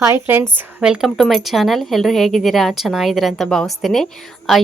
Hi friends welcome to my channel ಎಲ್ಲರೂ ಹೇಗಿದ್ದೀರಾ? ಚೆನ್ನಾಗಿದ್ದೀರಾ ಅಂತ ಭಾವಿಸ್ತೀನಿ.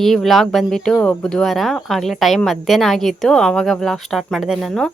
ಈ ವ್ಲಾಗ್ ಬಂದುಬಿಟ್ಟು ಬುಧವಾರ, ಆಗಲೇ ಟೈಮ್ ಮಧ್ಯಾಹ್ನ ಆಗಿತ್ತು. ಆವಾಗ ವ್ಲಾಗ್ ಸ್ಟಾರ್ಟ್ ಮಾಡಿದೆ ನಾನು.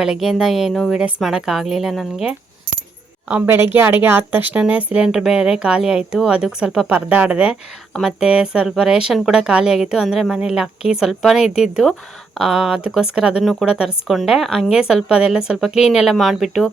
ಬೆಳಗ್ಗೆಯಿಂದ ಏನು ವೀಡಿಯೋಸ್ ಮಾಡೋಕ್ಕಾಗಲಿಲ್ಲ ನನಗೆ. ಬೆಳಗ್ಗೆ ಅಡುಗೆ ಆದ ತಕ್ಷಣವೇ ಸಿಲಿಂಡ್ರ್ ಬೇರೆ ಖಾಲಿ ಆಯಿತು. ಅದಕ್ಕೆ ಸ್ವಲ್ಪ ಪರದಾಡಿದೆ. ಮತ್ತು ಸ್ವಲ್ಪ ರೇಷನ್ ಕೂಡ ಖಾಲಿ ಆಗಿತ್ತು. ಅಂದರೆ ಮನೇಲಿ ಅಕ್ಕಿ ಸ್ವಲ್ಪನೇ ಇದ್ದಿದ್ದು. ಅದಕ್ಕೋಸ್ಕರ ಅದನ್ನು ಕೂಡ ತರಿಸ್ಕೊಂಡೆ. ಹಂಗೆ ಸ್ವಲ್ಪ ಅದೆಲ್ಲ ಸ್ವಲ್ಪ ಕ್ಲೀನ್ ಎಲ್ಲ ಮಾಡಿಬಿಟ್ಟು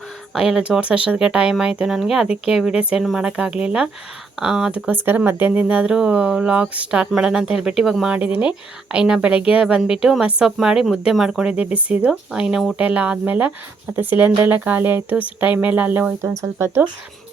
ಎಲ್ಲ ಜೋಡಿಸೋಷ್ಟೊತ್ತಿಗೆ ಟೈಮ್ ಆಯಿತು ನನಗೆ. ಅದಕ್ಕೆ ವೀಡಿಯೋಸ್ ಏನು ಮಾಡೋಕ್ಕಾಗಲಿಲ್ಲ. ಅದಕ್ಕೋಸ್ಕರ ಮಧ್ಯಾಹ್ನದಿಂದಾದರೂ ವ್ಲಾಗ್ ಸ್ಟಾರ್ಟ್ ಮಾಡೋಣ ಅಂತ ಹೇಳಿಬಿಟ್ಟು ಇವಾಗ ಮಾಡಿದ್ದೀನಿ. ಇನ್ನು ಬೆಳಗ್ಗೆ ಬಂದುಬಿಟ್ಟು ಮಸ್ಸೊಪ್ಪು ಮಾಡಿ ಮುದ್ದೆ ಮಾಡ್ಕೊಂಡಿದ್ದೆ ಬಿಸಿದು. ಇನ್ನು ಊಟ ಎಲ್ಲ ಆದಮೇಲೆ, ಮತ್ತು ಸಿಲಿಂಡ್ರೆಲ್ಲ ಖಾಲಿ ಆಯಿತು. ಟೈಮ್ ಎಲ್ಲ ಅಲ್ಲೇ ಹೋಯ್ತು ಒಂದು ಸ್ವಲ್ಪ ಹೊತ್ತು.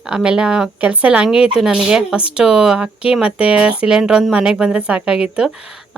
ಆಮೇಲೆ ಕೆಲಸ ಎಲ್ಲ ಹಂಗೆ ಇತ್ತು ನನಗೆ. ಫಸ್ಟು ಅಕ್ಕಿ ಮತ್ತು ಸಿಲಿಂಡ್ರ್ ಒಂದು ಮನೆಗೆ ಬಂದರೆ ಸಾಕಾಗಿತ್ತು.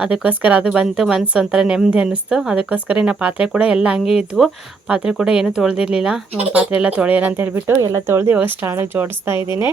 ಅದಕ್ಕೋಸ್ಕರ ಅದು ಬಂತು ಮನಸ್ಸು ಒಂಥರ ನೆಮ್ಮದಿ ಅನ್ನಿಸ್ತು. ಅದಕ್ಕೋಸ್ಕರ ಇನ್ನು ಪಾತ್ರೆ ಕೂಡ ಎಲ್ಲ ಹಂಗೆ ಇದ್ವು. ಪಾತ್ರೆ ಕೂಡ ಏನೂ ತೊಳೆದಿರಲಿಲ್ಲ. ಪಾತ್ರೆ ಎಲ್ಲ ತೊಳೆಯೋಣ ಅಂತ ಹೇಳಿಬಿಟ್ಟು ಎಲ್ಲ ತೊಳೆದು ಇವಾಗ ಸ್ಟ್ಯಾಂಡಾಗಿ ಜೋಡಿಸ್ತಾ ಇದ್ದೀನಿ.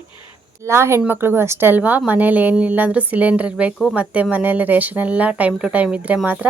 ಎಲ್ಲ ಹೆಣ್ಮಕ್ಳಿಗೂ ಅಷ್ಟೇ ಅಲ್ವಾ? ಮನೇಲಿ ಏನಿಲ್ಲ ಅಂದರೂ ಸಿಲಿಂಡ್ರ್ ಇರಬೇಕು, ಮತ್ತು ಮನೇಲಿ ರೇಷನ್ ಎಲ್ಲ ಟೈಮ್ ಟು ಟೈಮ್ ಇದ್ದರೆ ಮಾತ್ರ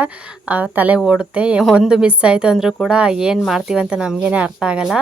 ತಲೆ ಓಡುತ್ತೆ. ಒಂದು ಮಿಸ್ ಆಯಿತು ಅಂದರೂ ಕೂಡ ಏನು ಅಂತ ನಮಗೇನೆ ಅರ್ಥ ಆಗಲ್ಲ.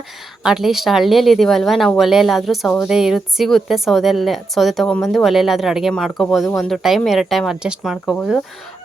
ಅಟ್ಲೀಸ್ಟ್ ಹಳ್ಳಿಯಲ್ಲಿ ಇದೀವಲ್ವ? ನಾವು ಒಲೆಯಲ್ಲಾದರೂ ಸೌದೆ ಇರುತ್ತೆ ಸಿಗುತ್ತೆ. ಸೌದೆಲ್ಲೇ ಸೌದೆ ತೊಗೊಂಬಂದು ಒಲೆಯಲ್ಲಾದರೂ ಅಡುಗೆ ಮಾಡ್ಕೋಬೋದು. ಒಂದು ಟೈಮ್ ಎರಡು ಟೈಮ್ ಅಡ್ಜಸ್ಟ್ ಮಾಡ್ಕೋಬೋದು.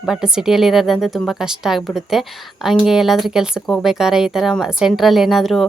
ಬಟ್ ಸಿಟಿಯಲ್ಲಿ ಇರೋದಂತೂ ತುಂಬ ಕಷ್ಟ ಆಗಿಬಿಡುತ್ತೆ. ಹಂಗೆ ಎಲ್ಲಾದರೂ ಕೆಲ್ಸಕ್ಕೆ ಹೋಗ್ಬೇಕಾದ್ರೆ ಈ ಥರ ಸೆಂಟ್ರಲ್ಲಿ ಏನಾದರೂ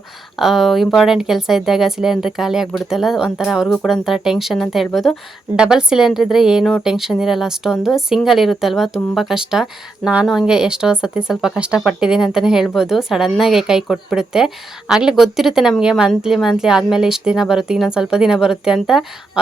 ಇಂಪಾರ್ಟೆಂಟ್ ಕೆಲಸ ಇದ್ದಾಗ ಸಿಲಿಂಡ್ರ್ ಖಾಲಿ ಆಗಿಬಿಡುತ್ತಲ್ಲ, ಒಂಥರ ಅವ್ರಿಗೂ ಕೂಡ ಒಂಥರ ಟೆನ್ಷನ್ ಅಂತ ಹೇಳ್ಬೋದು. ಡಬಲ್ ಸಿಲಿಂಡ್ರ್ ಇದ್ದರೆ ಏನೂ ಟೆನ್ಷನ್ ಇರಲ್ಲ, ಅಷ್ಟೊಂದು. ಸಿಂಗಲ್ ಇರುತ್ತಲ್ವ? ತುಂಬ ಕಷ್ಟ. ನಾನು ಹಂಗೆ ಎಷ್ಟೋ ಸತಿ ಸ್ವಲ್ಪ ಕಷ್ಟಪಟ್ಟಿದ್ದೀನಿ ಅಂತಲೇ ಹೇಳ್ಬೋದು. ಸಡನ್ನಾಗಿ ಕೈ ಕೊಟ್ಬಿಡುತ್ತೆ. ಆಗಲೇ ಗೊತ್ತಿರುತ್ತೆ ನಮಗೆ ಮಂತ್ಲಿ ಮಂತ್ಲಿ ಆದಮೇಲೆ ಇಷ್ಟು ದಿನ ಬರುತ್ತೆ, ಇನ್ನೊಂದು ಸ್ವಲ್ಪ ದಿನ ಬರುತ್ತೆ ಅಂತ.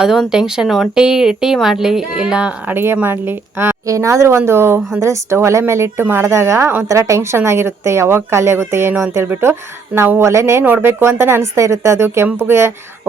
ಅದೊಂದು ಟೆನ್ಷನ್ ಒಂದು ಟೀ ಟೀ ಮಾಡಲಿ, ಇಲ್ಲ ಅಡುಗೆ ಮಾಡಲಿ ಏನಾದರೂ ಒಂದು, ಅಂದರೆ ಸ್ಟ ಒಲೆ ಮೇಲಿಟ್ಟು ಮಾಡಿದಾಗ ಒಂಥರ ಟೆನ್ಷನ್ ಆಗಿರುತ್ತೆ, ಯಾವಾಗ ಖಾಲಿ ಆಗುತ್ತೆ ಏನು ಅಂತೇಳ್ಬಿಟ್ಟು ನಾವು ಒಲೆನೇ ನೋಡಬೇಕು ಅಂತಲೇ ಅನಿಸ್ತಾ ಇರುತ್ತೆ. ಅದು ಕೆಂಪುಗೆ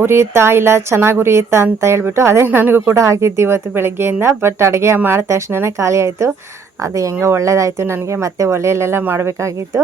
ಉರಿಯುತ್ತಾ ಇಲ್ಲ, ಚೆನ್ನಾಗಿ ಉರಿಯುತ್ತಾ ಅಂತ ಹೇಳ್ಬಿಟ್ಟು, ಅದೇ ನನಗೂ ಕೂಡ ಆಗಿದ್ದು ಇವತ್ತು ಬೆಳಗ್ಗೆಯಿಂದ. ಬಟ್ ಅಡುಗೆ ಮಾಡಿದ ತಕ್ಷಣನೇ ಖಾಲಿ ಆಯಿತು. ಅದು ಹೆಂಗೋ ಒಳ್ಳೇದಾಯಿತು ನನಗೆ, ಮತ್ತೆ ಒಲೆಯಲ್ಲೆಲ್ಲ ಮಾಡಬೇಕಾಗಿತ್ತು.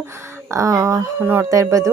ನೋಡ್ತಾ ಇರ್ಬೋದು.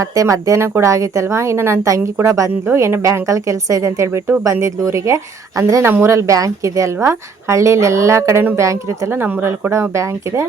ಮತ್ತೆ ಮಧ್ಯಾಹ್ನ ಕೂಡ ಆಗಿತ್ತಲ್ವ? ಇನ್ನು ನನ್ನ ತಂಗಿ ಕೂಡ ಬಂದಳು ಏನೋ ಬ್ಯಾಂಕಲ್ಲಿ ಕೆಲಸ ಇದೆ ಅಂತ ಹೇಳ್ಬಿಟ್ಟು ಬಂದಿದ್ಲು ಊರಿಗೆ. ಅಂದರೆ ನಮ್ಮೂರಲ್ಲಿ ಬ್ಯಾಂಕ್ ಇದೆ ಅಲ್ವಾ? ಹಳ್ಳಿಯಲ್ಲಿ ಎಲ್ಲ ಕಡೆನೂ ಬ್ಯಾಂಕ್ ಇರುತ್ತಲ್ಲ, ನಮ್ಮೂರಲ್ಲಿ ಕೂಡ ಬ್ಯಾಂಕ್ ಇದೆ.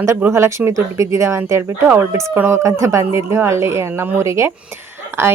ಅಂದರೆ ಗೃಹಲಕ್ಷ್ಮಿ ದುಡ್ಡು ಬಿದ್ದಿದ್ದಾವೆ ಅಂತ ಹೇಳ್ಬಿಟ್ಟು ಅವಳು ಬಿಡಿಸ್ಕೊಂಡು ಹೋಗೋಕ್ಕಂತ ಬಂದಿದ್ಲು ಹಳ್ಳಿ, ನಮ್ಮೂರಿಗೆ.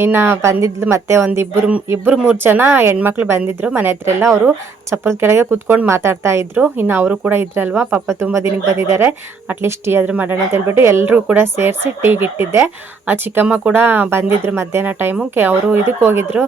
ಇನ್ನು ಬಂದಿದ್ಲು, ಮತ್ತೆ ಒಂದು ಇಬ್ಬರು ಇಬ್ಬರು ಮೂರು ಜನ ಹೆಣ್ಮಕ್ಳು ಬಂದಿದ್ರು ಮನೆ ಹತ್ರ ಎಲ್ಲ. ಅವರು ಚಪ್ಪಲ್ ಕೆಳಗೆ ಕೂತ್ಕೊಂಡು ಮಾತಾಡ್ತಾ ಇದ್ರು. ಇನ್ನು ಅವರು ಕೂಡ ಇದ್ರಲ್ವಾ? ಪಾಪ ತುಂಬ ದಿನಕ್ಕೆ ಬಂದಿದ್ದಾರೆ. ಅಟ್ಲೀಸ್ಟ್ ಟೀ ಆದರೂ ಮಾಡೋಣ ಅಂತ ಹೇಳ್ಬಿಟ್ಟು ಎಲ್ಲರೂ ಕೂಡ ಸೇರಿಸಿ ಟೀಗೆ ಇಟ್ಟಿದ್ದೆ ಆ ಚಿಕ್ಕಮ್ಮ ಕೂಡ ಬಂದಿದ್ರು ಮಧ್ಯಾಹ್ನ ಟೈಮು ಕೆ ಅವರು ಇದಕ್ಕೆ ಹೋಗಿದ್ರು.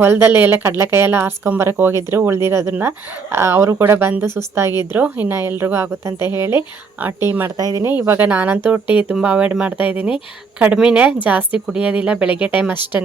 ಹೊಲದಲ್ಲಿ ಎಲ್ಲ ಕಡಲೆಕಾಯಿ ಎಲ್ಲ ಆರಿಸ್ಕೊಂಬರಕ್ಕೆ ಹೋಗಿದ್ರು ಉಳ್ದಿರೋದನ್ನ ಅವರು ಕೂಡ ಬಂದು ಸುಸ್ತಾಗಿದ್ರು. ಇನ್ನು ಎಲ್ರಿಗೂ ಆಗುತ್ತಂತ ಹೇಳಿ ಟೀ ಮಾಡ್ತಾಯಿದ್ದೀನಿ ಇವಾಗ ನಾನಂತೂ ಟೀ ತುಂಬ ಅವಾಯ್ಡ್ ಮಾಡ್ತಾ ಇದ್ದೀನಿ. ಕಡಿಮೆನೇ ಜಾಸ್ತಿ ಕುಡಿಯೋದಿಲ್ಲ, ಬೆಳಗ್ಗೆ ಟೈಮ್ ಅಷ್ಟೇ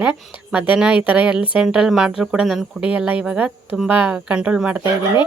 ಮಧ್ಯಾಹ್ನ ಈ ಥರ ಎಲ್ಲ ಸೆಂಟ್ರಲ್ ಮಾಡಿದ್ರು ಕೂಡ ನಾನು ಕುಡಿಯಲ್ಲ ಇವಾಗ ತುಂಬ ಕಂಟ್ರೋಲ್ ಮಾಡ್ತಾ ಇದ್ದೀನಿ.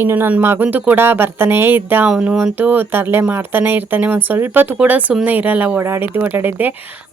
ಇನ್ನು ನನ್ನ ಮಗಂದು ಕೂಡ ಬರ್ತಾನೇ ಇದ್ದ. ಅವನು ಅಂತೂ ತರಲೆ ಮಾಡ್ತಾನೆ ಇರ್ತಾನೆ. ಒಂದು ಸ್ವಲ್ಪ ಹೊತ್ತು ಕೂಡ ಸುಮ್ಮನೆ ಇರಲ್ಲ. ಓಡಾಡಿದ್ದು, ಓಡಾಡಿದ್ದೆ.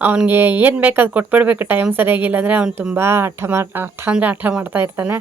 ಅವನಿಗೆ ಏನು ಬೇಕು ಅದು ಕೊಟ್ಬಿಡ್ಬೇಕು. ಟೈಮ್ ಸರಿಯಾಗಿಲ್ಲ ಅಂದರೆ ಅವ್ನು ತುಂಬ ಹಠ ಮಾಡ್ ಹಠ ಅಂದರೆ ಹಠ ಮಾಡ್ತಾ ಇರ್ತಾನೆ.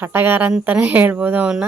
ಹಠಗಾರ ಅಂತಲೇ ಹೇಳ್ಬೋದು ಅವನ್ನ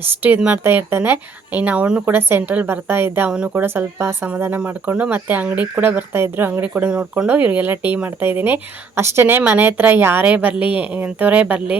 ಅಷ್ಟು ಇದು ಮಾಡ್ತಾ ಇರ್ತಾನೆ. ಇನ್ನು ಅವನು ಕೂಡ ಸೆಂಟ್ರಲ್ ಬರ್ತಾ ಇದ್ದ. ಅವನು ಕೂಡ ಸ್ವಲ್ಪ ಸಮಾಧಾನ ಮಾಡಿಕೊಂಡು ಮತ್ತು ಅಂಗಡಿಗೆ ಕೂಡ ಬರ್ತಾ ಇದ್ರು. ಅಂಗಡಿ ಕೂಡ ನೋಡಿಕೊಂಡು ಇವರಿಗೆಲ್ಲ ಟೀ ಮಾಡ್ತಾ ಇದ್ದೀನಿ. ಅಷ್ಟೇ ಮನೆ ಹತ್ರ ಯಾರೇ ಬರಲಿ, ಎಂಥವರೇ ಬರಲಿ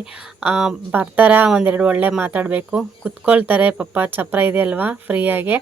ಬರ್ತಾರ ಒಂದೆರಡು ಒಳ್ಳೆ ಮಾತಾಡಬೇಕು. ಕುತ್ಕೊಳ್ತಾರೆ. ಪಪ್ಪ ಚಪ್ರ ಇದೆ ಅಲ್ವಾ ಫ್ರೀಯಾಗಿ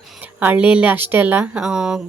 ಹಳ್ಳಿಯಲ್ಲಿ ಅಷ್ಟೇ ಅಲ್ಲ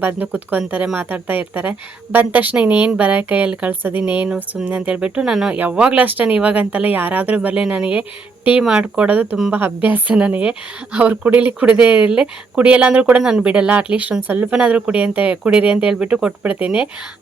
ಬಂದು ಕುತ್ಕೊತಾರೆ, ಮಾತಾಡ್ತಾ ಇರ್ತಾರೆ. ಬಂದ ತಕ್ಷಣ ಇನ್ನೇನು ಬರ ಕೈಯಲ್ಲಿ ಕಳ್ಸೋದು, ಇನ್ನೇನು ಸುಮ್ಮನೆ ಅಂತ ಹೇಳ್ಬಿಟ್ಟು ನಾನು ಯಾವಾಗಲೂ ಅಷ್ಟೇ ಇವಾಗಂತಲ್ಲ ಯಾರಾದರೂ ಬರಲಿ ನನಗೆ ಟೀ ಮಾಡಿಕೊಡೋದು ತುಂಬ ಅಭ್ಯಾಸ ನನಗೆ. ಅವ್ರು ಕುಡಿಲಿ ಕುಡಿದೇ ಇರಲಿ. ಕುಡಿಯಲ್ಲ ಅಂದರೂ ಕೂಡ ನಾನು ಬಿಡಲ್ಲ. ಅಟ್ಲೀಸ್ಟ್ ಒಂದು ಸ್ವಲ್ಪನಾದರೂ ಕುಡಿ ಅಂತ ಕುಡೀರಿ ಅಂತ ಹೇಳಿಬಿಟ್ಟು ಕೊಟ್ಬಿಡ್ತೀನಿ.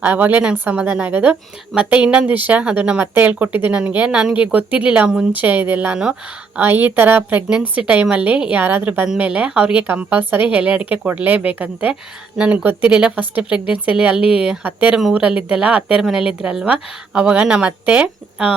ಆವಾಗಲೇ ನಂಗೆ ಸಮಾಧಾನ ಆಗೋದು. ಮತ್ತು ಇನ್ನೊಂದು ವಿಷಯ, ಅದು ನಮ್ಮ ಅತ್ತೆ ಹೇಳ್ಕೊಟ್ಟಿದ್ದು ನನಗೆ. ನನಗೆ ಗೊತ್ತಿರಲಿಲ್ಲ ಮುಂಚೆ ಇದೆಲ್ಲನೂ. ಈ ಥರ ಪ್ರೆಗ್ನೆನ್ಸಿ ಟೈಮಲ್ಲಿ ಯಾರಾದರೂ ಬಂದಮೇಲೆ ಅವ್ರಿಗೆ ಕಂಪಲ್ಸರಿ ಎಲೆ ಅಡಿಕೆ ಕೊಡಲೇಬೇಕಂತೆ. ನನಗೆ ಗೊತ್ತಿರಲಿಲ್ಲ ಫಸ್ಟ್ ಪ್ರೆಗ್ನೆನ್ಸಿಯಲ್ಲಿ ಅಲ್ಲಿ ಅತ್ತೆಯರ ಊರಲ್ಲಿದ್ದಲ್ಲ ಅತ್ತೆಯರ ಮನೇಲಿದ್ರಲ್ವ ಅವಾಗ ನಮ್ಮ ಅತ್ತೆ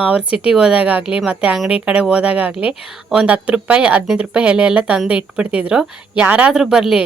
ಅವ್ರ ಸಿಟಿಗೆ ಹೋದಾಗಲಿ ಮತ್ತು ಅಂಗಡಿ ಕಡೆ ಹೋದಾಗಲಿ ಒಂದು ಹತ್ತು ರೂಪಾಯಿ, ಹದಿನೈದು ರೂಪಾಯಿ ಎಲೆ ಎಲ್ಲ ತಂದು ಇಟ್ಬಿಡ್ತಿದ್ರು. ಯಾರಾದರೂ ಬರಲಿ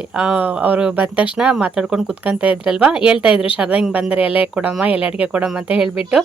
ಅವರು ಬಂದ ತಕ್ಷಣ ಮಾತಾಡ್ಕೊಂಡು ಕುತ್ಕೊಂತ ಇದ್ರಲ್ವ? ಹೇಳ್ತಾ ಇದ್ರು, ಶಾರದಾ, ಹಿಂಗೆ ಬಂದರೆ ಎಲೆ ಕೊಡಮ್ಮ, ಎಲೆ ಅಡಿಗೆ ಕೊಡಮ್ಮ, ಅಂತ ಹೇಳಿಬಿಟ್ಟು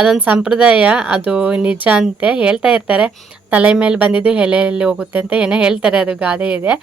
ಅದೊಂದು ಸಂಪ್ರದಾಯ ಅದು ನಿಜ ಅಂತೆ ಹೇಳ್ತಾ ಇರ್ತಾರೆ. ತಲೆ ಮೇಲೆ ಬಂದಿದ್ದು ಎಲೆಯಲ್ಲಿ ಹೋಗುತ್ತೆ ಅಂತ ಏನೋ ಹೇಳ್ತಾರೆ, ಅದು ಗಾದೆ ಇದೆ.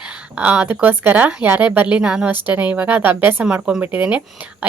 ಅದಕ್ಕೋಸ್ಕರ ಯಾರೇ ಬರಲಿ, ನಾನು ಅಷ್ಟೇ ಇವಾಗ ಅದು ಅಭ್ಯಾಸ ಮಾಡ್ಕೊಂಡ್ಬಿಟ್ಟಿದ್ದೀನಿ.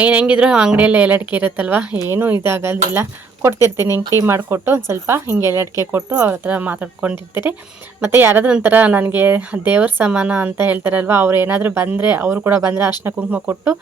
ಏನು ಹೆಂಗಿದ್ರು ಅಂಗಡಿಯಲ್ಲಿ ಎಲೆ ಅಡಿಕೆ ಇರುತ್ತಲ್ವ? ಏನೂ ಇದಾಗೋದಿಲ್ಲ ಕೊಡ್ತಿರ್ತೀನಿ. ಹಿಂಗೆ ಟೀ ಮಾಡಿಕೊಟ್ಟು ಒಂದು ಸ್ವಲ್ಪ ಹಿಂಗೆ ಎಲೆ ಕೊಟ್ಟು ಅವ್ರ ಹತ್ರ ಮಾತಾಡ್ಕೊಂಡಿರ್ತೀನಿ ಮತ್ತು ಯಾರಾದ್ರೂ ಒಂಥರ ನನಗೆ ದೇವ್ರ ಸಮಾನ ಅಂತ ಹೇಳ್ತಾರಲ್ವ, ಅವ್ರು ಏನಾದರೂ ಬಂದರೆ, ಅವರು ಕೂಡ ಬಂದರೆ ಅರ್ಶಿನ ಕುಂಕುಮ ಕೊಟ್ಟು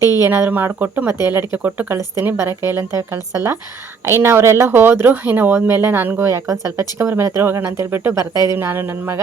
ಟೀ ಏನಾದರೂ ಮಾಡಿಕೊಟ್ಟು ಮತ್ತು ಎಲೆ ಕೊಟ್ಟು ಕಳಿಸ್ತೀನಿ ಬರೋಕೆ ಅಂತ ಕಳಿಸಲ್ಲ. ಇನ್ನು ಅವರೆಲ್ಲ ಹೋದರು, ಇನ್ನು ಹೋದ್ಮೇಲೆ ನನಗೂ ಯಾಕೊಂದು ಸ್ವಲ್ಪ ಚಿಕ್ಕಮ್ಮರ ಮೇಲೆ ಹತ್ರ ಹೋಗೋಣ ಅಂತ ಹೇಳ್ಬಿಟ್ಟು ಬರ್ತಾಯಿದ್ದೀವಿ ನಾನು ನನ್ನ ಮಗ.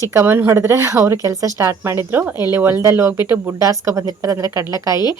ಚಿಕ್ಕಮ್ಮನ ಹೊಡೆದ್ರೆ ಅವರು ಕೆಲಸ ಸ್ಟಾರ್ಟ್ ಮಾಡಿದರು. ಇಲ್ಲಿ ಹೊಲದಲ್ಲಿ ಹೋಗ್ಬಿಟ್ಟು ಬುಡ್ಡಾರ್ಸ್ಕೊ ಬಂದಿರ್ತಾರೆ ಅಂದರೆ ಕಡಲೆಕಾಯಿ.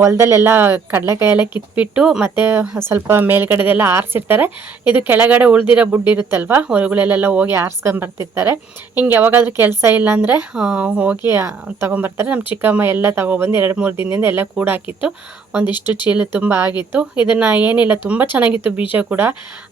ಹೊಲದಲ್ಲೆಲ್ಲ ಕಡಲೆಕಾಯಿ ಎಲ್ಲ ಕಿತ್ಬಿಟ್ಟು ಮತ್ತು ಸ್ವಲ್ಪ ಮೇಲ್ಗಡೆದೆಲ್ಲ ಆರಿಸಿರ್ತಾರೆ. ಇದು ಕೆಳಗಡೆ ಉಳಿದಿರೋ ಬುಡ್ ಇರುತ್ತಲ್ವ ಹೊಲಗಳಲ್ಲೆಲ್ಲ ಹೋಗಿ ಆರಿಸ್ಕೊಂಬರ್ತಿರ್ತಾರೆ ಹಿಂಗೆ ಯಾವಾಗಾದ್ರೂ ಕೆಲಸ ಇಲ್ಲ ಅಂದರೆ ಹೋಗಿ ತಗೊಂಬರ್ತಾರೆ. ನಮ್ಮ ಚಿಕ್ಕಮ್ಮ ಎಲ್ಲ ತೊಗೊಬಂದು ಎರಡು ಮೂರು ದಿನದಿಂದ ಎಲ್ಲ ಕೂಡ ಹಾಕಿತ್ತು. ಒಂದಿಷ್ಟು ಚೀಲ ತುಂಬ ಆಗಿತ್ತು. ಇದನ್ನು ಏನಿಲ್ಲ, ತುಂಬ ಚೆನ್ನಾಗಿತ್ತು ಬೀಜ ಕೂಡ.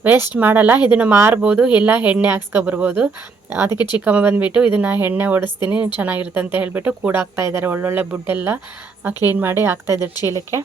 ವೇಸ್ಟ್ ಮಾಡಲ್ಲ, ಇದನ್ನು ಮಾರ್ಬೋದು, ಇಲ್ಲ ಎಣ್ಣೆ ಹಾಕ್ಸ್ಕೊಬರ್ಬೋದು ಅದಕ್ಕೆ ಚಿಕ್ಕಮ್ಮ ಬಂದುಬಿಟ್ಟು ಇದನ್ನು ಎಣ್ಣೆ ಓಡಿಸ್ತೀನಿ, ಚೆನ್ನಾಗಿರುತ್ತೆ ಅಂತ ಹೇಳಿಬಿಟ್ಟು ಕೂಡ ಇದ್ದಾರೆ ಒಳ್ಳೊಳ್ಳೆ ಬುಡ್ಡೆಲ್ಲ ಕ್ಲೀನ್ ಮಾಡಿ ಹಾಕ್ತಾಯಿದ್ದಾರೆ ಚೀಲಕ್ಕೆ.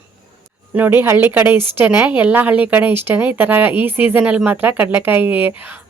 ನೋಡಿ, ಹಳ್ಳಿ ಕಡೆ ಇಷ್ಟೇ ಎಲ್ಲ ಹಳ್ಳಿ ಕಡೆ ಇಷ್ಟೇ ಈ ಥರ ಈ ಸೀಸನಲ್ಲಿ ಮಾತ್ರ ಕಡಲೆಕಾಯಿ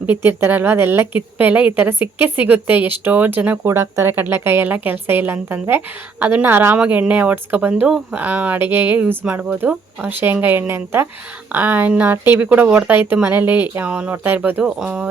ಬಿತ್ತಿರ್ತಾರಲ್ವ, ಅದೆಲ್ಲ ಕಿತ್ಮೇಲೆ ಈ ಥರ ಸಿಕ್ಕೇ ಸಿಗುತ್ತೆ. ಎಷ್ಟೋ ಜನ ಕೂಡಾಕ್ತಾರೆ ಕಡಲೆಕಾಯಿ ಎಲ್ಲ, ಕೆಲಸ ಇಲ್ಲ ಅಂತಂದರೆ. ಅದನ್ನು ಆರಾಮಾಗಿ ಎಣ್ಣೆ ಓಡಿಸ್ಕೊಬಂದು ಅಡುಗೆಗೆ ಯೂಸ್ ಮಾಡ್ಬೋದು. ಶೇಂಗಾ ಎಣ್ಣೆ ಅಂತ. ಇನ್ನು ಟಿ ವಿ ಕೂಡ ಓಡ್ತಾ ಇತ್ತು ಮನೇಲಿ ನೋಡ್ತಾ ಇರ್ಬೋದು.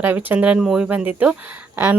ರವಿಚಂದ್ರನ್ ಮೂವಿ ಬಂದಿತ್ತು.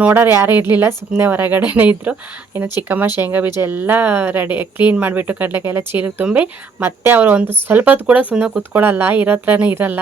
ನೋಡೋರು ಯಾರು ಇರಲಿಲ್ಲ ಸುಮ್ಮನೆ ಹೊರಗಡೆನೇ ಇದ್ದರು ಇನ್ನು ಚಿಕ್ಕಮ್ಮ, ಶೇಂಗಾ ಬೀಜ ಎಲ್ಲ ರೆಡಿ ಕ್ಲೀನ್ ಮಾಡಿಬಿಟ್ಟು ಕಡಲೆಕಾಯಿ ಎಲ್ಲ ಚೀಲಕ್ಕೆ ತುಂಬಿ, ಮತ್ತೆ ಅವರು ಒಂದು ಸ್ವಲ್ಪ ಕೂಡ ಸುಮ್ಮನೆ ಕೂತ್ಕೊಳ್ಳಲ್ಲ ಇರೋ ಹತ್ರನೇ ಇರಲ್ಲ.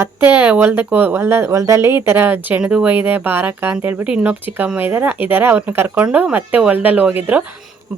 ಮತ್ತೆ ಹೊಲ್ದಕ್ಕೆ ಹೊಲ್ದ, ಹೊಲದಲ್ಲಿ ಈ ಥರ ಜಣದುವ ಇದೆ, ಬಾರಕ ಅಂತ ಹೇಳ್ಬಿಟ್ಟು ಇನ್ನೊಬ್ಬ ಚಿಕ್ಕಮ್ಮ ಇದ್ದಾರೆ ಇದ್ದಾರೆ ಅವ್ರನ್ನ ಕರ್ಕೊಂಡು ಮತ್ತೆ ಹೊಲ್ದಲ್ಲಿ ಹೋಗಿದ್ರು.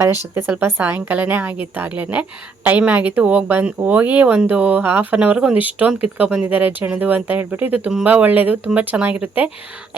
ಬರೋಷ್ಟೊತ್ತಿಗೆ ಸ್ವಲ್ಪ ಸಾಯಂಕಾಲನೇ ಆಗಿತ್ತು ಆಗ್ಲೇ ಟೈಮ್ ಆಗಿತ್ತು. ಹೋಗಿ ಬಂದು, ಹೋಗಿ ಒಂದು ಹಾಫ್ ಆನ್ ಅವರ್ಗೆ ಒಂದು ಇಷ್ಟೊಂದು ಕಿತ್ಕೊಬಂದಿದ್ದಾರೆ ಜನದು ಅಂತ ಹೇಳ್ಬಿಟ್ಟು ಇದು ತುಂಬ ಒಳ್ಳೆಯದು ತುಂಬ ಚೆನ್ನಾಗಿರುತ್ತೆ.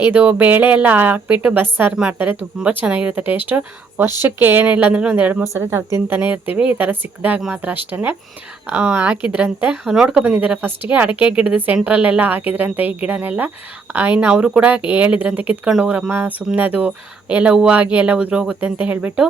ಇದು ಬೇಳೆ ಎಲ್ಲ ಹಾಕ್ಬಿಟ್ಟು ಬಸ್ಸಾರು ಮಾಡ್ತಾರೆ, ತುಂಬ ಚೆನ್ನಾಗಿರುತ್ತೆ ಟೇಸ್ಟು ವರ್ಷಕ್ಕೆ ಏನಿಲ್ಲ ಅಂದ್ರೆ ಒಂದು ಎರಡು ಮೂರು ಸಲ ನಾವು ತಿಂತಾನೆ ಇರ್ತೀವಿ, ಈ ಥರ ಸಿಕ್ಕಿದಾಗ ಮಾತ್ರ ಅಷ್ಟೇ ಹಾಕಿದ್ರಂತೆ. ಬಂದಿದ್ದಾರೆ ಫಸ್ಟಿಗೆ ಅಡಿಕೆ ಗಿಡದ ಸೆಂಟ್ರಲ್ಲೆಲ್ಲ ಹಾಕಿದ್ರಂತೆ ಈ ಗಿಡನೆಲ್ಲ. ಇನ್ನು ಅವರು ಕೂಡ ಹೇಳಿದ್ರಂತೆ, ಕಿತ್ಕೊಂಡು ಹೋಗ್ರಮ್ಮ ಸುಮ್ಮನೆ ಅದು ಎಲ್ಲ ಹೂವಾಗಿ ಎಲ್ಲ ಉದುರೋಗುತ್ತೆ ಅಂತ ಹೇಳಿಬಿಟ್ಟು.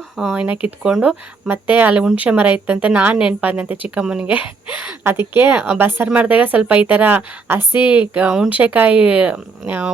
ಇನ್ನು ಕಿತ್ಕೊಂಡು ಮತ್ತೆ ಅಲ್ಲಿ ಹುಣಸೆ ಮರ ಇತ್ತಂತೆ, ನಾನು ನೆನಪಾದಂತೆ ಚಿಕ್ಕಮ್ಮನಿಗೆ. ಅದಕ್ಕೆ ಬಸ್ಸಾರು ಮಾಡಿದಾಗ ಸ್ವಲ್ಪ ಈ ಥರ ಹಸಿ ಹುಣಸೆಕಾಯಿ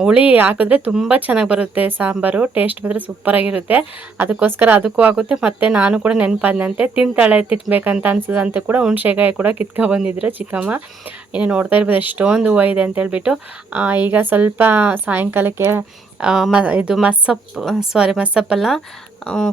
ಹುಳಿ ಹಾಕಿದ್ರೆ ತುಂಬ ಚೆನ್ನಾಗಿ ಬರುತ್ತೆ ಸಾಂಬಾರು, ಟೇಸ್ಟ್ ಮಾತ್ರ ಸೂಪರಾಗಿರುತ್ತೆ ಅದಕ್ಕೋಸ್ಕರ ಅದಕ್ಕೂ ಆಗುತ್ತೆ, ಮತ್ತು ನಾನು ಕೂಡ ನೆನಪಾದಂತೆ ತಿಂತಾಳೆ, ತಿನ್ಬೇಕಂತ ಅನ್ಸದಂತೆ ಕೂಡ ಹುಣ್ಸೆಕಾಯಿ ಕೂಡ ಕಿತ್ಕೊ ಬಂದಿದ್ರು ಚಿಕ್ಕಮ್ಮ. ಇನ್ನು ನೋಡ್ತಾ ಇರ್ಬೋದು ಎಷ್ಟೊಂದು ಹೂವು ಇದೆ ಅಂತ ಹೇಳ್ಬಿಟ್ಟು. ಈಗ ಸ್ವಲ್ಪ ಸಾಯಂಕಾಲಕ್ಕೆ ಮ, ಇದು ಮಸ್ಸಪ್ಪು ಸಾರಿ ಮಸ್ಸಪ್ಪಲ್ಲ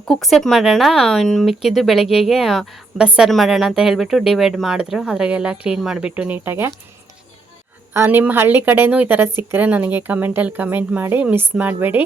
ಕುಕ್ಸೆಪ್ ಮಾಡೋಣ, ಇನ್ನು ಮಿಕ್ಕಿದ್ದು ಬೆಳಗ್ಗೆಗೆ ಬಸ್ಸಾರು ಮಾಡೋಣ ಅಂತ ಹೇಳಿಬಿಟ್ಟು ಡಿವೈಡ್ ಮಾಡಿದ್ರು. ಅದ್ರಾಗೆಲ್ಲ ಕ್ಲೀನ್ ಮಾಡಿಬಿಟ್ಟು ನೀಟಾಗೆ. ನಿಮ್ಮ ಹಳ್ಳಿ ಕಡೆನೂ ಈ ಥರ ಸಿಕ್ಕರೆ ನನಗೆ ಕಮೆಂಟಲ್ಲಿ ಕಮೆಂಟ್ ಮಾಡಿ ಮಿಸ್ ಮಾಡಬೇಡಿ.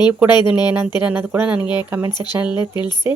ನೀವು ಕೂಡ ಇದನ್ನ ಏನಂತೀರ ಅನ್ನೋದು ಕೂಡ ನನಗೆ ಕಮೆಂಟ್ ಸೆಕ್ಷನಲ್ಲಿ ತಿಳಿಸಿ.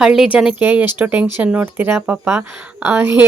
ಹಳ್ಳಿ ಜನಕ್ಕೆ ಎಷ್ಟು ಟೆನ್ಷನ್ ನೋಡ್ತೀರಾ ಪಾಪ.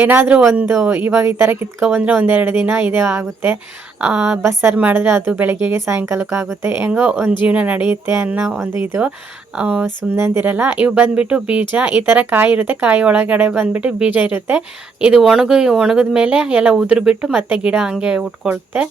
ಏನಾದರೂ ಒಂದು ಇವಾಗ ಈ ಥರ ಕಿತ್ಕೊಬಂದ್ರೆ ಒಂದೆರಡು ದಿನ ಇದೇ ಆಗುತ್ತೆ. ಬಸ್ಸಾರು ಮಾಡಿದ್ರೆ ಅದು ಬೆಳಗ್ಗೆಗೆ ಸಾಯಂಕಾಲಕ್ಕೆ ಆಗುತ್ತೆ. ಹೆಂಗೋ ಒಂದು ಜೀವನ ನಡೆಯುತ್ತೆ ಅನ್ನೋ ಒಂದು ಇದು. ಸುಮ್ಮನೆ ಅಂದಿರಲ್ಲ ಇವು ಬಂದುಬಿಟ್ಟು ಬೀಜ, ಈ ಥರ ಕಾಯಿ ಇರುತ್ತೆ. ಕಾಯಿ ಒಳಗಡೆ ಬಂದುಬಿಟ್ಟು ಬೀಜ ಇರುತ್ತೆ. ಇದು ಒಣಗಿ ಒಣಗಿದ ಮೇಲೆ ಎಲ್ಲ ಉದುರಿಬಿಟ್ಟು ಮತ್ತೆ ಗಿಡ ಹಂಗೆ ಉಟ್ಕೊಳುತ್ತೆ.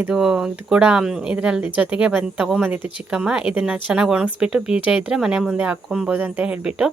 ಇದು ಇದು ಕೂಡ ಇದರಲ್ಲಿ ಜೊತೆಗೆ ಬಂದು ತೊಗೊಂಬಂದಿತ್ತು ಚಿಕ್ಕಮ್ಮ. ಇದನ್ನು ಚೆನ್ನಾಗಿ ಒಣಗಿಸ್ಬಿಟ್ಟು ಬೀಜ ಇದ್ದರೆ ಮನೆ ಮುಂದೆ ಹಾಕ್ಕೊಬೋದು ಅಂತ ಹೇಳಿಬಿಟ್ಟು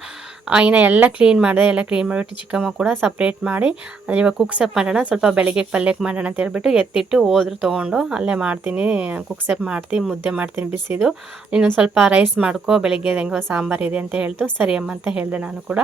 ಇನ್ನು ಎಲ್ಲ ಕ್ಲೀನ್ ಮಾಡಿದೆ, ಎಲ್ಲ ಕ್ಲೀನ್ ಮಾಡಿಬಿಟ್ಟು ಚಿಕ್ಕಮ್ಮ ಕೂಡ ಸಪ್ರೇಟ್ ಮಾಡಿ, ಅಂದರೆ ಇವಾಗ ಕುಕ್ಸಪ್ ಮಾಡೋಣ, ಸ್ವಲ್ಪ ಬೆಳಗ್ಗೆ ಪಲ್ಯಕ್ಕೆ ಮಾಡೋಣ ಅಂತ ಹೇಳ್ಬಿಟ್ಟು ಎತ್ತಿಟ್ಟು ಹೋದ್ರು ತೊಗೊಂಡು, ಅಲ್ಲೇ ಮಾಡ್ತೀನಿ ಕುಕ್ಸಪ್ ಮಾಡ್ತೀನಿ ಮುದ್ದೆ ಮಾಡ್ತೀನಿ ಬಿಸಿದು. ಇನ್ನೊಂದು ಸ್ವಲ್ಪ ರೈಸ್ ಮಾಡ್ಕೊ, ಬೆಳಗ್ಗೆ ಹೆಂಗೋ ಸಾಂಬಾರು ಇದೆ ಅಂತ ಹೇಳ್ತು, ಸರಿ ಅಮ್ಮ ಅಂತ ಹೇಳಿದೆ ನಾನು ಕೂಡ.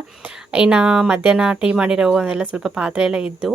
ಇನ್ನು ಮಧ್ಯಾಹ್ನ ಟೀ ಮಾಡಿರೋ ಎಲ್ಲ ಸ್ವಲ್ಪ ಪಾತ್ರೆ ಎಲ್ಲ ಇದ್ದು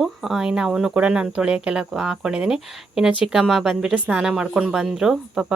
ಇನ್ನು ಅವನು ಕೂಡ ನಾನು ತೊಳೆಯೋಕ್ಕೆಲ್ಲ ಹಾಕ್ಕೊಂಡಿದ್ದೀನಿ ಇನ್ನು ಚಿಕ್ಕಮ್ಮ ಬಂದುಬಿಟ್ಟು ಸ್ನಾನ ಮಾಡ್ಕೊಂಡು ಬಂದರು. ಪಾಪ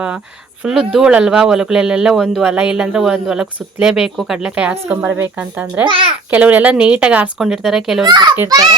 ಫುಲ್ಲು ಧೂಳಲ್ವಾ ಹೊಲಗಳಲ್ಲೆಲ್ಲ ಒಂದು ಹೊಲ, ಇಲ್ಲಾಂದ್ರೆ ಒಂದು ಹೊಲಕ್ಕೆ ಸುತ್ತಲೇಬೇಕು ಕಡಲೆಕಾಯಿ ಆರಿಸ್ಕೊಂಬರ್ಬೇಕಂತಂದರೆ ಕೆಲವರೆಲ್ಲ ನೀಟಾಗಿ ಆರಿಸ್ಕೊಂಡಿರ್ತಾರೆ, ಕೆಲವರು ಬಿಟ್ಟಿರ್ತಾರೆ.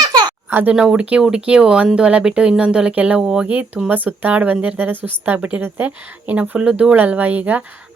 ಅದನ್ನು ಹುಡುಕಿ ಹುಡುಕಿ ಒಂದು ಹೊಲ ಬಿಟ್ಟು ಇನ್ನೊಂದು ಹೊಲಕ್ಕೆಲ್ಲ ಹೋಗಿ ತುಂಬ ಸುತ್ತಾಡಿ ಬಂದಿರ್ತಾರೆ, ಸುಸ್ತಾಗಿಬಿಟ್ಟಿರುತ್ತೆ. ಇನ್ನು ಫುಲ್ಲು ಧೂಳಲ್ವಾ ಈಗ?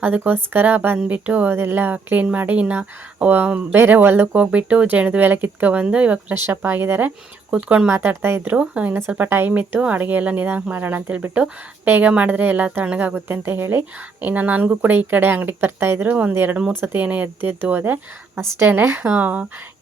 ಅದಕ್ಕೋಸ್ಕರ ಬಂದುಬಿಟ್ಟು ಅದೆಲ್ಲ ಕ್ಲೀನ್ ಮಾಡಿ ಇನ್ನು ಬೇರೆ ಹೊಲಕ್ಕೆ ಹೋಗ್ಬಿಟ್ಟು ಜೇಣದ ಎಲ್ಲ ಕಿತ್ಕೊಬಂದು ಇವಾಗ ಫ್ರೆಶ್ ಅಪ್ ಆಗಿದ್ದಾರೆ. ಕೂತ್ಕೊಂಡು ಮಾತಾಡ್ತಾ ಇದ್ದರು ಇನ್ನು ಸ್ವಲ್ಪ ಟೈಮ್ ಇತ್ತು. ಅಡುಗೆ ಎಲ್ಲ ನಿಧಾನಕ್ಕೆ ಮಾಡೋಣ ಅಂತ ಹೇಳ್ಬಿಟ್ಟು ಬೇಗ ಮಾಡಿದ್ರೆ ಎಲ್ಲ ತಣ್ಣಗಾಗುತ್ತೆ ಅಂತ ಹೇಳಿ. ಇನ್ನು ನನಗೂ ಕೂಡ ಈ ಕಡೆ ಅಂಗಡಿಗೆ ಬರ್ತಾಯಿದ್ರು ಒಂದು ಎರಡು ಮೂರು ಸತಿ ಏನೋ ಎದ್ದೆದ್ದು ಹೋದೆ. ಅಷ್ಟೇ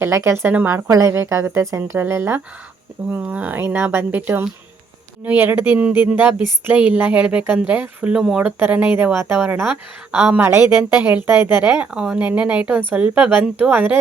ಎಲ್ಲ ಕೆಲಸನೂ ಮಾಡ್ಕೊಳ್ಳೇಬೇಕಾಗುತ್ತೆ ಸೆಂಟ್ರಲ್ಲೆಲ್ಲ ಇನ್ನು ಬಂದುಬಿಟ್ಟು ಇನ್ನು ಎರಡು ದಿನದಿಂದ ಬಿಸಿಲೇ ಇಲ್ಲ ಹೇಳಬೇಕಂದ್ರೆ ಫುಲ್ಲು ಮೋಡದ ಥರನೇ ಇದೆ ವಾತಾವರಣ. ಮಳೆ ಇದೆ ಅಂತ ಹೇಳ್ತಾ ಇದ್ದಾರೆ. ನಿನ್ನೆ ನೈಟ್ ಒಂದು ಸ್ವಲ್ಪ ಬಂತು, ಅಂದರೆ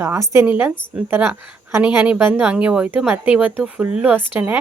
ಜಾಸ್ತಿ ಏನಿಲ್ಲ ಒಂಥರ ಹನಿ ಹನಿ ಬಂದು ಹಂಗೆ ಹೋಯ್ತು. ಮತ್ತು ಇವತ್ತು ಫುಲ್ಲು ಅಷ್ಟೇ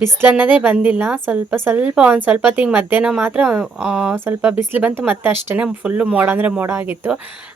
ಬಿಸಿಲನ್ನೋದೇ ಬಂದಿಲ್ಲ. ಸ್ವಲ್ಪ ಸ್ವಲ್ಪ ಒಂದು ಸ್ವಲ್ಪ ತಿಂಗ್ ಮಧ್ಯಾಹ್ನ ಮಾತ್ರ ಆ, ಸ್ವಲ್ಪ ಬಿಸಿಲು ಬಂತು. ಮತ್ತೆ ಅಷ್ಟೇ ಫುಲ್ಲು ಮೋಡ ಅಂದರೆ ಮೋಡ ಆಗಿತ್ತು.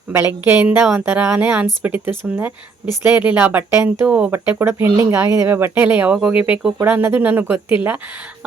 ಬೆಳಗ್ಗೆಯಿಂದ ಒಂಥರನೇ ಅನಿಸ್ಬಿಟ್ಟಿತ್ತು ಸುಮ್ಮನೆ ಬಿಸಿಲೇ ಇರಲಿಲ್ಲ. ಬಟ್ಟೆ ಅಂತೂ ಬಟ್ಟೆ ಕೂಡ ಪೆಂಡಿಂಗ್ ಆಗಿದ್ದಾವೆ ಬಟ್ಟೆ ಎಲ್ಲ ಯಾವಾಗ ಒಗಿಬೇಕು ಕೂಡ ಅನ್ನೋದು ನನಗೆ ಗೊತ್ತಿಲ್ಲ.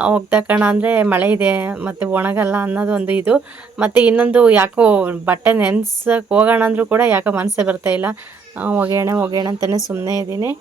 ಹೋಗ್ತಾ ಕಣ ಅಂದರೆ ಮಳೆ ಇದೆ. ಮತ್ತು ಒಣಗಲ್ಲ ಅನ್ನೋದು ಒಂದು ಇದು. ಮತ್ತು ಇನ್ನೊಂದು ಯಾಕೋ ಬಟ್ಟೆ ನೆನ್ಸಕ್ಕೆ ಹೋಗೋಣ ಅಂದರೂ ಕೂಡ ಯಾಕೋ ಮನಸ್ಸೇ ಬರ್ತಾ ಇಲ್ಲ. ಆ, ಒಗೆಯೋಣ ಒಗೆಯೋಣ ಅಂತಲೇ ಸುಮ್ಮನೆ ಇದ್ದೀನಿ.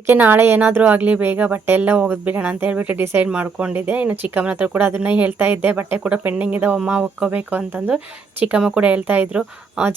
ಅದಕ್ಕೆ ನಾಳೆ ಏನಾದರೂ ಆಗಲಿ, ಬೇಗ ಬಟ್ಟೆ ಎಲ್ಲ ಒಗೆದು ಬಿಡೋಣ ಅಂತ ಹೇಳ್ಬಿಟ್ಟು ಡಿಸೈಡ್ ಮಾಡ್ಕೊಂಡಿದ್ದೆ. ಇನ್ನು ಚಿಕ್ಕಮ್ಮನ ಹತ್ರ ಕೂಡ ಅದನ್ನ ಹೇಳ್ತಾ ಇದ್ದೆ. ಬಟ್ಟೆ ಕೂಡ ಪೆಂಡಿಂಗ್ ಇದೆ, ಅಮ್ಮ ಒಕ್ಕೋಬೇಕು ಅಂತಂದು ಚಿಕ್ಕಮ್ಮ ಕೂಡ ಹೇಳ್ತಾ ಇದ್ರು.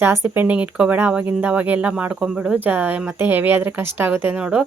ಜಾಸ್ತಿ ಪೆಂಡಿಂಗ್ ಇಟ್ಕೋಬೇಡ, ಅವಾಗಿಂದ ಅವಾಗೆಲ್ಲ ಮಾಡ್ಕೊಂಬಿಡು ಜಾ, ಮತ್ತೆ ಹೆವಿ ಆದರೆ ಕಷ್ಟ ಆಗುತ್ತೆ ನೋಡು.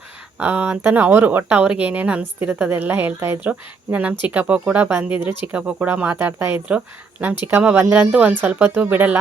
ಅಂತಲೂ ಅವರು ಒಟ್ಟು ಅವ್ರಿಗೆ ಏನೇನು ಅನಿಸ್ತಿರುತ್ತೆ ಅದೆಲ್ಲ ಹೇಳ್ತಾ ಇದ್ರು. ಇನ್ನು ನಮ್ಮ ಚಿಕ್ಕಪ್ಪ ಕೂಡ ಬಂದಿದ್ರು, ಚಿಕ್ಕಪ್ಪ ಕೂಡ ಮಾತಾಡ್ತಾ ಇದ್ರು. ನಮ್ಮ ಚಿಕ್ಕಮ್ಮ ಬಂದ್ರಂತೂ ಒಂದು ಸ್ವಲ್ಪ ಹೊತ್ತು ಬಿಡಲ್ಲ.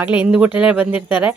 ಆಗಲೇ ಹಿಂದ್ಗುಟ್ಟಲೇ ಬಂದಿರ್ತಾರೆ.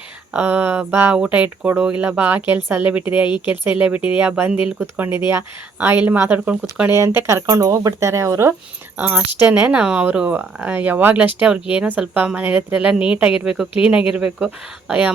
ಬಾ, ಊಟ ಇಟ್ಕೊಡು, ಇಲ್ಲ ಬಾ, ಕೆಲಸ ಅಲ್ಲೇ ಬಿಟ್ಟಿದೆಯಾ, ಈ ಕೆಲಸ ಇಲ್ಲೇ ಬಿಟ್ಟಿದೆಯಾ ಬಂದು ಇಲ್ಲಿ ಕೂತ್ಕೊಂಡಿದ್ಯಾ? ಇಲ್ಲಿ ಮಾತಾಡ್ಕೊಂಡು ಕೂತ್ಕೊಂಡಿದ್ಯಾ ಅಂತ ಕರ್ಕೊಂಡು ಹೋಗ್ಬಿಡ್ತಾರೆ ಅವರು. ಅಷ್ಟೇ ನಾವು ಅವರು ಯಾವಾಗಲೂ ಅಷ್ಟೇ ಅವ್ರಿಗೆ ಏನೋ ಸ್ವಲ್ಪ ಮನೆ ಹತ್ರ ಎಲ್ಲ ನೀಟಾಗಿರಬೇಕು, ಕ್ಲೀನಾಗಿರಬೇಕು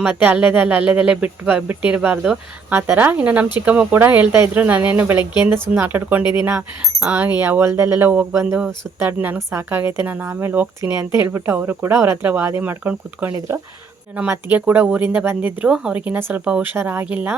ಮತ್ತು ಅಲ್ಲೇದಲ್ಲ ಅಲ್ಲೇದಲ್ಲೇ ಬಿಟ್ಟು ಬಿಟ್ಟಿರಬಾರ್ದು. ಆ ಥರ ಇನ್ನು ನಮ್ಮ ಚಿಕ್ಕಮ್ಮ ಕೂಡ ಹೇಳ್ತಾ ಇದ್ರು, ನಾನೇನು ಬೆಳಗ್ಗೆಯಿಂದ ಸುಮ್ಮನೆ ಆಟಾಡ್ಕೊಂಡಿದ್ದೀನ ಹೊಲದಲ್ಲೆಲ್ಲ ಹೋಗಿ ಬಂದು ಸುತ್ತಾಡಿ ನನಗೆ ಸಾಕಾಗೈತೆ, ನಾನು ಆಮೇಲೆ ಹೋಗ್ತೀನಿ ಅಂತ ಹೇಳ್ಬಿಟ್ಟು ಅವರು ಕೂಡ ಅವ್ರ ಹತ್ರ ವಾದಿ ಮಾಡ್ಕೊಂಡು ಕೂತ್ಕೊಂಡಿದ್ರು. ನಮ್ಮ ಅತ್ತಿಗೆ ಕೂಡ ಊರಿಂದ ಬಂದಿದ್ದರು ಅವ್ರಿಗಿನ್ನ ಸ್ವಲ್ಪ ಹುಷಾರಾಗಿಲ್ಲ.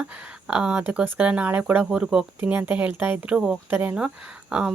ಅದಕ್ಕೋಸ್ಕರ ನಾಳೆ ಕೂಡ ಊರಿಗೆ ಹೋಗ್ತೀನಿ ಅಂತ ಹೇಳ್ತಾ ಇದ್ರು. ಹೋಗ್ತಾರೇನೋ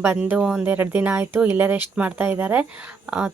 ಬಂದು ಒಂದೆರಡು ದಿನ ಆಯಿತು, ಇಲ್ಲೇ ರೆಸ್ಟ್ ಮಾಡ್ತಾ ಇದ್ದಾರೆ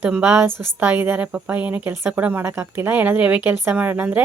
ತುಂಬ ಸುಸ್ತಾಗಿದ್ದಾರೆ ಪಾಪ, ಏನು ಕೆಲಸ ಕೂಡ ಮಾಡೋಕ್ಕಾಗ್ತಿಲ್ಲ ಏನಾದರೂ ಹೆವಿ ಕೆಲಸ ಮಾಡೋಣ ಅಂದರೆ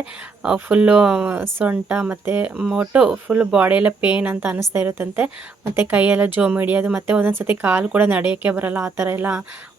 ಫುಲ್ಲು ಸೊಂಟ ಮತ್ತು ಒಟ್ಟು ಫುಲ್ ಬಾಡಿಯೆಲ್ಲ ಪೇನ್ ಅಂತ ಅನ್ನಿಸ್ತಾ ಇರುತ್ತಂತೆ. ಮತ್ತು ಕೈಯೆಲ್ಲ ಜೋಮ್ ಹಿಡಿಯೋದು ಮತ್ತು ಒಂದೊಂದು ಸತಿ ಕಾಲು ಕೂಡ ನಡೆಯೋಕ್ಕೆ ಬರಲ್ಲ, ಆ ಥರ ಎಲ್ಲ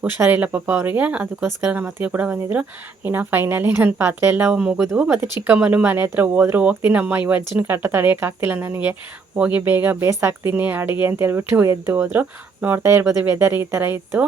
ಹುಷಾರಿಲ್ಲ ಪಾಪ ಅವರಿಗೆ. ಅದಕ್ಕೋಸ್ಕರ ನಮ್ಮ ಅತ್ತಿಗೆ ಕೂಡ ಬಂದಿದ್ದರು ಇನ್ನು ಫೈನಲಿ ನನ್ನ ಪಾತ್ರೆ ಎಲ್ಲ ಮುಗಿದು ಮತ್ತು ಚಿಕ್ಕಮ್ಮನು ಮನೆ ಹತ್ರ ಹೋದರೂ. ಹೋಗ್ತೀನಿ ಅಮ್ಮ ಈ ಅಜ್ಜನ ತಡೆಯೋಕ್ಕಾಗ್ತಿಲ್ಲ ನನಗೆ. ಹೋಗಿ ಬೇಗ ಬೇಸಾಕ್ತೀನಿ ಅಡುಗೆ ಅಂತ ಹೇಳ್ಬಿಟ್ಟು ಎದ್ದು ಹೋದರು. ನೋಡ್ತಾ ಇರ್ಬೋದು ವೆದರ್ ಈ ಥರ ಇತ್ತು.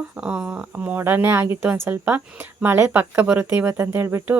ಮೋಡನೇ ಆಗಿತ್ತು ಒಂದು ಸ್ವಲ್ಪ. ಮಳೆ ಪಕ್ಕ ಬರುತ್ತೆ ಇವತ್ತು ಅಂತ ಹೇಳ್ಬಿಟ್ಟು,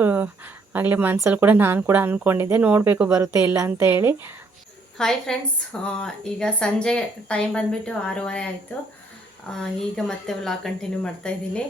ಆಗಲೇ ಮನಸ್ಸಲ್ಲಿ ಕೂಡ ನಾನು ಕೂಡ ಅಂದ್ಕೊಂಡಿದ್ದೆ ನೋಡಬೇಕು ಬರುತ್ತೆ ಇಲ್ಲ ಅಂತ ಹೇಳಿ. ಹಾಯ್ ಫ್ರೆಂಡ್ಸ್ ಈಗ ಸಂಜೆ ಟೈಮ್ ಬಂದುಬಿಟ್ಟು ಆರೂವರೆ ಆಯಿತು. ಈಗ ಮತ್ತೆ ವ್ಲಾಗ್ ಕಂಟಿನ್ಯೂ ಮಾಡ್ತಾ ಇದ್ದೀನಿ.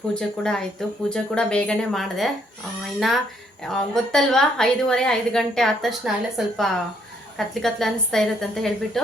ಪೂಜೆ ಕೂಡ ಆಯಿತು. ಪೂಜೆ ಕೂಡ ಬೇಗನೆ ಮಾಡಿದೆ. ಇನ್ನು ಗೊತ್ತಲ್ವಾ? ಐದೂವರೆ, ಐದು ಗಂಟೆ ಆದ ತಕ್ಷಣ ಆಗಲೇ ಸ್ವಲ್ಪ ಕತ್ಲಿ ಕತ್ಲೆ ಅನ್ನಿಸ್ತಾ ಇರುತ್ತೆ ಅಂತ ಹೇಳಿಬಿಟ್ಟು.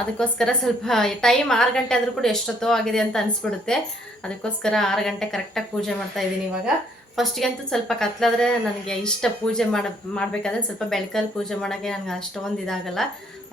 ಅದಕ್ಕೋಸ್ಕರ ಸ್ವಲ್ಪ ಟೈಮ್ ಆರು ಗಂಟೆ ಆದರೂ ಕೂಡ ಎಷ್ಟೊತ್ತೋ ಆಗಿದೆ ಅಂತ ಅನಿಸ್ಬಿಡುತ್ತೆ. ಅದಕ್ಕೋಸ್ಕರ ಆರು ಗಂಟೆ ಕರೆಕ್ಟಾಗಿ ಪೂಜೆ ಮಾಡ್ತಾ ಇದ್ದೀನಿ ಇವಾಗ. ಫಸ್ಟ್ಗಂತೂ ಸ್ವಲ್ಪ ಕತ್ಲಾದ್ರೆ ನನಗೆ ಇಷ್ಟ ಪೂಜೆ ಮಾಡ, ಮಾಡಬೇಕಾದ್ರೆ ಸ್ವಲ್ಪ ಬೆಳಕಲ್ಲಿ ಪೂಜೆ ಮಾಡೋಕ್ಕೆ ನನಗೆ ಅಷ್ಟೊಂದು ಇದಾಗಲ್ಲ.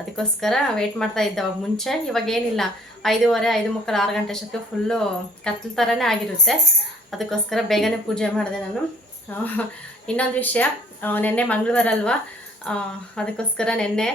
ಅದಕ್ಕೋಸ್ಕರ ವೆಯ್ಟ್ ಮಾಡ್ತಾ ಇದ್ದೆ ಅವಾಗ ಮುಂಚೆ. ಇವಾಗ ಏನಿಲ್ಲ, ಐದೂವರೆ, ಐದು ಮುಕ್ಕಾಲು ಆರು ಗಂಟೆ ಅಷ್ಟೊತ್ತಿಗೆ ಫುಲ್ಲು ಕತ್ಲ ಥರನೇ ಆಗಿರುತ್ತೆ. ಅದಕ್ಕೋಸ್ಕರ ಬೇಗನೆ ಪೂಜೆ ಮಾಡಿದೆ ನಾನು. ಇನ್ನೊಂದು ವಿಷಯ ನೆನ್ನೆ ಮಂಗಳವಾರ ಅಲ್ವಾ? ಅದಕ್ಕೋಸ್ಕರ ನಿನ್ನೆ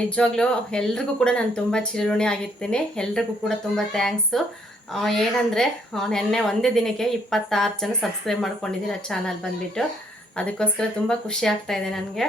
ನಿಜವಾಗ್ಲೂ ಎಲ್ರಿಗೂ ಕೂಡ ನಾನು ತುಂಬ ಚಿರಋಣಿ ಆಗಿರ್ತೀನಿ. ಎಲ್ರಿಗೂ ಕೂಡ ತುಂಬ ಥ್ಯಾಂಕ್ಸು ಏನಂದರೆ ನಿನ್ನೆ ಒಂದೇ ದಿನಕ್ಕೆ ಇಪ್ಪತ್ತಾರು ಜನ ಸಬ್ಸ್ಕ್ರೈಬ್ ಮಾಡ್ಕೊಂಡಿದ್ದೀರ ಚಾನಲ್ ಬಂದುಬಿಟ್ಟು. ಅದಕ್ಕೋಸ್ಕರ ತುಂಬ ಖುಷಿ ಆಗ್ತಾ ಇದೆ ನನಗೆ.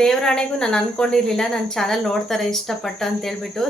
ದೇವರಾಣೆಗೂ ನಾನು ಅಂದ್ಕೊಂಡಿರಲಿಲ್ಲ ನನ್ನ ಚಾನಲ್ ನೋಡ್ತಾರೆ ಇಷ್ಟಪಟ್ಟು ಅಂತ ಹೇಳ್ಬಿಟ್ಟು.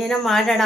ಏನೋ ಮಾಡೋಣ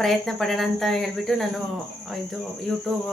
ಪ್ರಯತ್ನ ಪಡೋಣ ಅಂತ ಹೇಳ್ಬಿಟ್ಟು ನಾನು ಇದು ಯೂಟ್ಯೂಬ್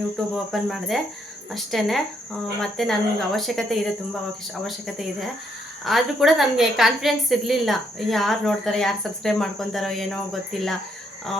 ಯೂಟ್ಯೂಬ್ ಓಪನ್ ಮಾಡಿದೆ. ಅಷ್ಟೇ ಮತ್ತು ನನಗೆ ಅವಶ್ಯಕತೆ ಇದೆ, ತುಂಬ ಅವಶ್ಯ- ಅವಶ್ಯಕತೆ ಇದೆ. ಆದರೂ ಕೂಡ ನನಗೆ ಕಾನ್ಫಿಡೆನ್ಸ್ ಇರಲಿಲ್ಲ. ಯಾರು ನೋಡ್ತಾರೆ, ಯಾರು ಸಬ್ಸ್ಕ್ರೈಬ್ ಮಾಡ್ಕೊತಾರೋ ಏನೋ ಗೊತ್ತಿಲ್ಲ.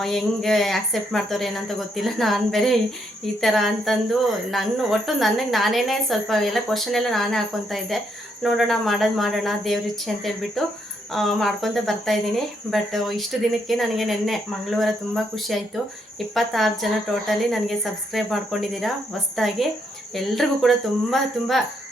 ಹೆಂಗೆ ಆಕ್ಸೆಪ್ಟ್ ಮಾಡ್ತಾರೋ ಏನಂತ ಗೊತ್ತಿಲ್ಲ. ನಾನು ಬೇರೆ ಈ- ಥರ ಅಂತಂದು ನನ್ನ, ಒಟ್ಟು ನನಗೆ ನಾನೇನೇ ಸ್ವಲ್ಪ ಎಲ್ಲ ಕ್ವಶನ್ ಎಲ್ಲ ನಾನೇ ಹಾಕ್ಕೊತಾ ಇದ್ದೆ. ನೋಡೋಣ, ಮಾಡೋದು ಮಾಡೋಣ, ದೇವ್ರ ಇಚ್ಛೆ ಅಂತ ಹೇಳ್ಬಿಟ್ಟು ಮಾಡ್ಕೊತ ಬರ್ತಾ ಇದ್ದೀನಿ. ಬಟ್ ಇಷ್ಟು ದಿನಕ್ಕೆ ನನಗೆ ನಿನ್ನೆ ಮಂಗಳವಾರ ತುಂಬ ಖುಷಿ ಆಯಿತು. ಇಪ್ಪತ್ತಾರು ಜನ ಟೋಟಲಿ ನನಗೆ ಸಬ್ಸ್ಕ್ರೈಬ್ ಮಾಡ್ಕೊಂಡಿದ್ದೀರಾ, ಹೊಸ್ದಾಗಿ. ಎಲ್ರಿಗೂ ಕೂಡ ತುಂಬ ತುಂಬ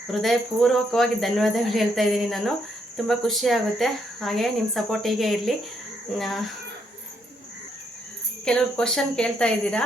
ಹೃದಯಪೂರ್ವಕವಾಗಿ ಧನ್ಯವಾದಗಳು ಹೇಳ್ತಾ ಇದ್ದೀನಿ ನಾನು. ತುಂಬ ಖುಷಿ ಆಗುತ್ತೆ. ಹಾಗೆ ನಿಮ್ಮ ಸಪೋರ್ಟ್ ಹೀಗೆ ಇರಲಿ. ಕೆಲವ್ರು ಕ್ವಶನ್ ಕೇಳ್ತಾ ಇದ್ದೀರಾ?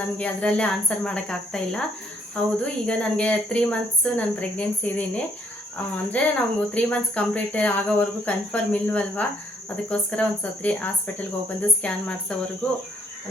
ನನಗೆ ಅದರಲ್ಲೇ ಆನ್ಸರ್ ಮಾಡೋಕ್ಕಾಗ್ತಾ ಇಲ್ಲ. ಹೌದು, ಈಗ ನನಗೆ ತ್ರೀ ಮಂತ್ಸ್ ನಾನು ಪ್ರೆಗ್ನೆನ್ಸಿ ಇದ್ದೀನಿ. ಅಂದರೆ ನಾವು ತ್ರೀ ಮಂತ್ಸ್ ಕಂಪ್ಲೀಟ್ ಆಗೋವರೆಗೂ ಕನ್ಫರ್ಮ್ ಇಲ್ವಲ್ವಾ? ಅದಕ್ಕೋಸ್ಕರ ಒಂದು ಸತ್ರಿ ಹಾಸ್ಪಿಟಲ್ಗೆ ಹೋಗಿ ಬಂದು ಸ್ಕ್ಯಾನ್ ಮಾಡಿಸೋವರೆಗೂ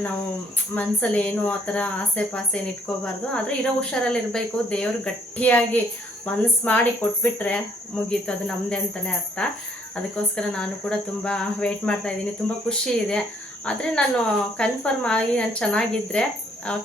ನಾವು ಮನಸ್ಸಲ್ಲಿ ಏನು ಆ ಥರ ಆಸೆ ಪಾಸೆ ಇಟ್ಕೋಬಾರ್ದು. ಆದರೆ ಇರೋ ಹುಷಾರಲ್ಲಿ ಇರಬೇಕು ದೇವರು ಗಟ್ಟಿಯಾಗಿ ಮನಸ್ಸು ಮಾಡಿ ಕೊಟ್ಬಿಟ್ರೆ ಮುಗೀತು. ಅದು ನಮ್ಮದೇ ಅಂತಲೇ ಅರ್ಥ. ಅದಕ್ಕೋಸ್ಕರ ನಾನು ಕೂಡ ತುಂಬ ವೆಯ್ಟ್ ಮಾಡ್ತಾ ಇದ್ದೀನಿ. ತುಂಬ ಖುಷಿ ಇದೆ. ಆದರೆ ನಾನು ಕನ್ಫರ್ಮ್ ಆಗಿ ನಾನು ಚೆನ್ನಾಗಿದ್ದರೆ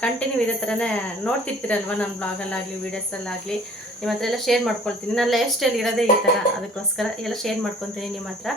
ಕಂಟಿನ್ಯೂ ಇದೇ ಥರನೇ ನೋಡ್ತಿರ್ತೀರಲ್ವ ನನ್ನ ಬ್ಲಾಗಲ್ಲಾಗಲಿ ವೀಡಿಯೋಸಲ್ಲಾಗಲಿ ನಿಮ್ಮ ಹತ್ರ ಎಲ್ಲ ಶೇರ್ ಮಾಡ್ಕೊಳ್ತೀನಿ. ನನ್ನ ಲೈಫ್ ಸ್ಟೈಲ್ ಇರೋದೇ ಈ ಥರ. ಅದಕ್ಕೋಸ್ಕರ ಎಲ್ಲ ಶೇರ್ ಮಾಡ್ಕೊತೀನಿ ನಿಮ್ಮ ಹತ್ರ.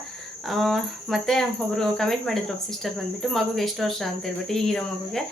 ಮತ್ತೆ ಒಬ್ಬರು ಕಮೆಂಟ್ ಮಾಡಿದ್ರು ಒಬ್ಬ ಸಿಸ್ಟರ್ ಬಂದ್ಬಿಟ್ಟು, ಮಗುಗೆ ಎಷ್ಟು ವರ್ಷ ಅಂತ ಹೇಳ್ಬಿಟ್ಟು, ಈಗಿರೋ ಮಗುಗೆ.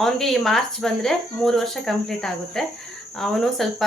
ಅವನಿಗೆ ಈ ಮಾರ್ಚ್ ಬಂದರೆ ಮೂರು ವರ್ಷ ಕಂಪ್ಲೀಟ್ ಆಗುತ್ತೆ. ಅವನು ಸ್ವಲ್ಪ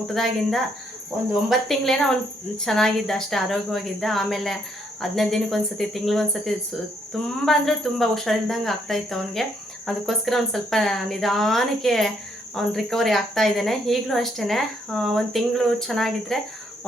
ಊಟದಾಗಿಂದ ಒಂದು ಒಂಬತ್ತು ತಿಂಗಳೇನ ಅವನು ಚೆನ್ನಾಗಿದ್ದ, ಅಷ್ಟೇ ಆರೋಗ್ಯವಾಗಿದ್ದ. ಆಮೇಲೆ ಹದಿನೈದು ದಿನಕ್ಕೆ ಒಂದ್ಸತಿ ತಿಂಗ್ಳಿಗೊಂದ್ಸತಿ ಸು, ತುಂಬ ಅಂದರೆ ತುಂಬ ಹುಷಾರಿಲ್ದಂಗೆ ಆಗ್ತಾಯಿತ್ತು ಅವನಿಗೆ. ಅದಕ್ಕೋಸ್ಕರ ಅವ್ನು ಸ್ವಲ್ಪ ನಿಧಾನಕ್ಕೆ ಅವ್ನು ರಿಕವರಿ ಆಗ್ತಾ ಇದ್ದಾನೆ. ಈಗಲೂ ಅಷ್ಟೇ ಒಂದು ತಿಂಗಳು ಚೆನ್ನಾಗಿದ್ದರೆ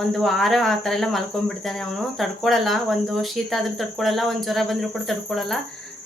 ಒಂದು ವಾರ ಆ ಥರ ಎಲ್ಲ ಮಲ್ಕೊಂಡ್ಬಿಡ್ತಾನೆ ಅವನು. ತಡ್ಕೊಳಲ್ಲ. ಒಂದು ಶೀತ ಆದರೂ ತಡ್ಕೊಳಲ್ಲ. ಒಂದು ಜ್ವರ ಬಂದರೂ ಕೂಡ ತಡ್ಕೊಳಲ್ಲ.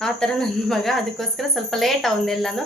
ಆ ಥರ ನನ್ನ ಮಗ. ಅದಕ್ಕೋಸ್ಕರ ಸ್ವಲ್ಪ ಲೇಟ್ ಅವನ್ನೆಲ್ಲನೂ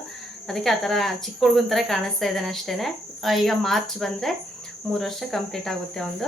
ಅದಕ್ಕೆ ಆ ಥರ ಚಿಕ್ಕ ಹುಡುಗನ ಥರ ಕಾಣಿಸ್ತಾ ಇದ್ದಾನೆ ಅಷ್ಟೇ ಈಗ ಮಾರ್ಚ್ ಬಂದರೆ ಮೂರು ವರ್ಷ ಕಂಪ್ಲೀಟ್ ಆಗುತ್ತೆ ಒಂದು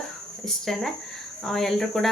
ಇಷ್ಟೇ ಎಲ್ಲರೂ ಕೂಡ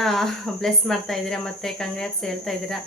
ಬ್ಲೆಸ್ ಮಾಡ್ತಾ ಇದ್ದೀರಾ? ಮತ್ತು ಕಂಗ್ರ್ಯಾಟ್ಸ್ ಹೇಳ್ತಾ ಇದ್ದೀರಾ?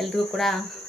ಎಲ್ರಿಗೂ ಕೂಡ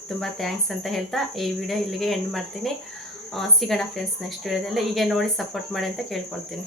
ತುಂಬ ಥ್ಯಾಂಕ್ಸ್ ಅಂತ ಹೇಳ್ತಾ ಈ ವಿಡಿಯೋ ಇಲ್ಲಿಗೆ ಎಂಡ್ ಮಾಡ್ತೀನಿ. ಸಿಗೋಣ ಫ್ರೆಂಡ್ಸ್ ನೆಕ್ಸ್ಟ್ ವಿಡಿಯೋದಲ್ಲಿ ಹೀಗೆ ನೋಡಿ ಸಪೋರ್ಟ್ ಮಾಡಿ ಅಂತ ಕೇಳ್ಕೊಳ್ತೀನಿ.